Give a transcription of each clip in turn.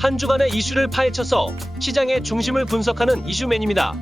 한 주간의 이슈를 파헤쳐서 시장의 중심을 분석하는 이슈맨입니다.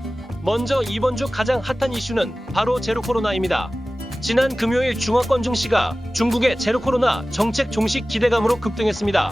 먼저 이번 주 가장 핫한 이슈는 바로 제로 코로나입니다. 지난 금요일 중화권 증시가 중국의 제로 코로나 정책 종식 기대감으로 급등했습니다.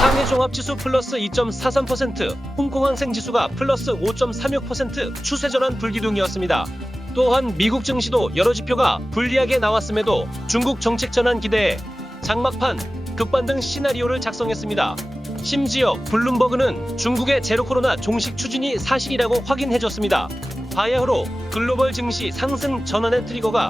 상해 종합지수 플러스 2.43%, 홍콩 항생지수가 플러스 5.36% 추세 전환 불기둥이었습니다. 또한 미국 증시도 여러 지표가 불리하게 나왔음에도 중국 정책 전환 기대에 장막판, 급반등 시나리오를 작성했습니다. 심지어 블룸버그는 중국의 제로 코로나 종식 추진이 사실이라고 확인해줬습니다. 바야흐로 글로벌 증시 상승 전환의 트리거가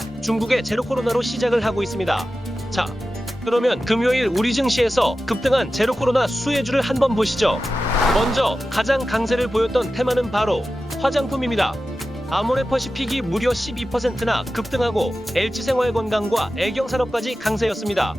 중국의 제로 코로나로 시작을 하고 있습니다. 자, 그러면 금요일 우리 증시에서 급등한 제로 코로나 수혜주를 한번 보시죠. 먼저 가장 강세를 보였던 테마는 바로 화장품입니다. 아모레퍼시픽이 무려 12%나 급등하고 LG생활건강과 애경산업까지 강세였습니다.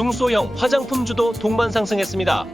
중소형 화장품주도 동반 상승했습니다.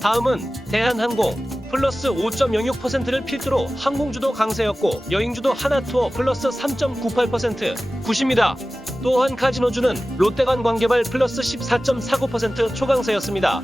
다음은 대한항공 플러스 5.06%를 필두로 항공주도 강세였고 여행주도 하나투어 플러스 3.98% 굿입니다. 또한 카지노주는 롯데관광개발 플러스 14.49% 초강세였습니다.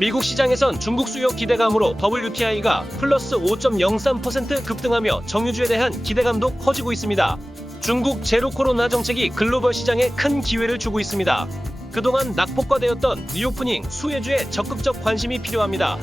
미국 시장에선 중국 수요 기대감으로 WTI가 플러스 5.03% 급등하며 정유주에 대한 기대감도 커지고 있습니다. 중국 제로 코로나 정책이 글로벌 시장에 큰 기회를 주고 있습니다. 그동안 낙폭과되었던 리오프닝 수혜주에 적극적 관심이 필요합니다.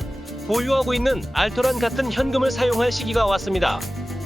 보유하고 있는 알토란 같은 현금을 사용할 시기가 왔습니다.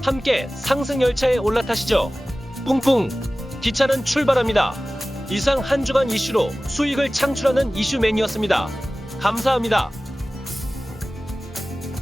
함께 상승 열차에 올라타시죠. 뿡뿡 기차는 출발합니다. 이상 한 주간 이슈로 수익을 창출하는 이슈맨이었습니다. 감사합니다.